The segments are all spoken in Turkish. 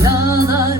rüyalar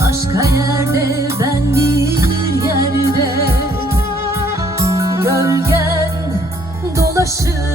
Aşka yerde ben bir yerde. Gölgen dolaşır.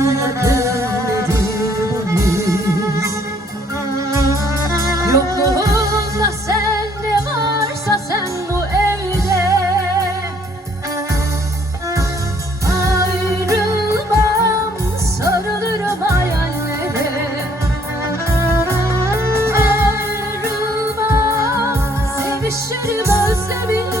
Düşlerim özlemim